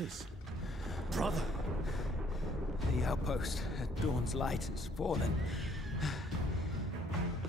Teclis, brother. The outpost at Dawn's Light has fallen.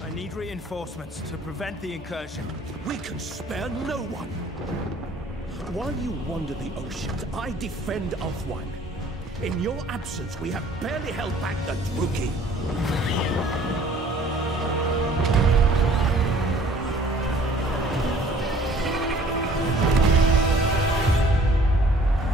I need reinforcements to prevent the incursion. We can spare no one. While you wander the oceans, I defend Ulthuan. In your absence, we have barely held back the Druchii.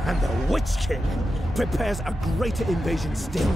And the Witch King prepares a greater invasion still.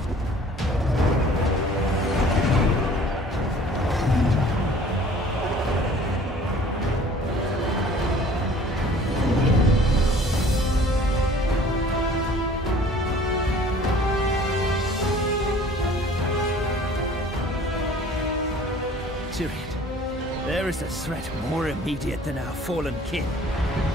There is a threat more immediate than our fallen kin.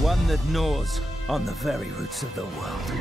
One that gnaws on the very roots of the world.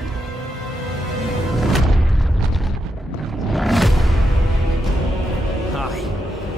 I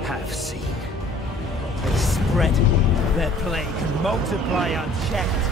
have seen. They spread their plague and multiply unchecked.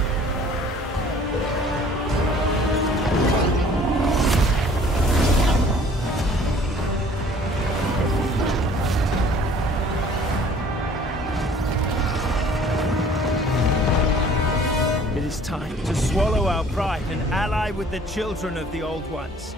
It is time to swallow our pride and ally with the children of the Old Ones.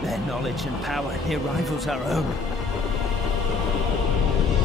Their knowledge and power here rivals our own.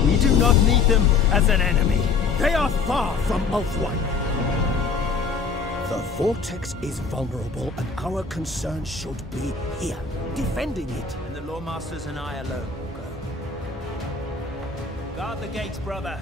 We do not need them as an enemy. They are far from Ulthuan. The Vortex is vulnerable, and our concern should be here, defending it. And the Loremasters and I alone will go. Guard the gates, brother.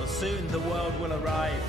For soon the world will arrive.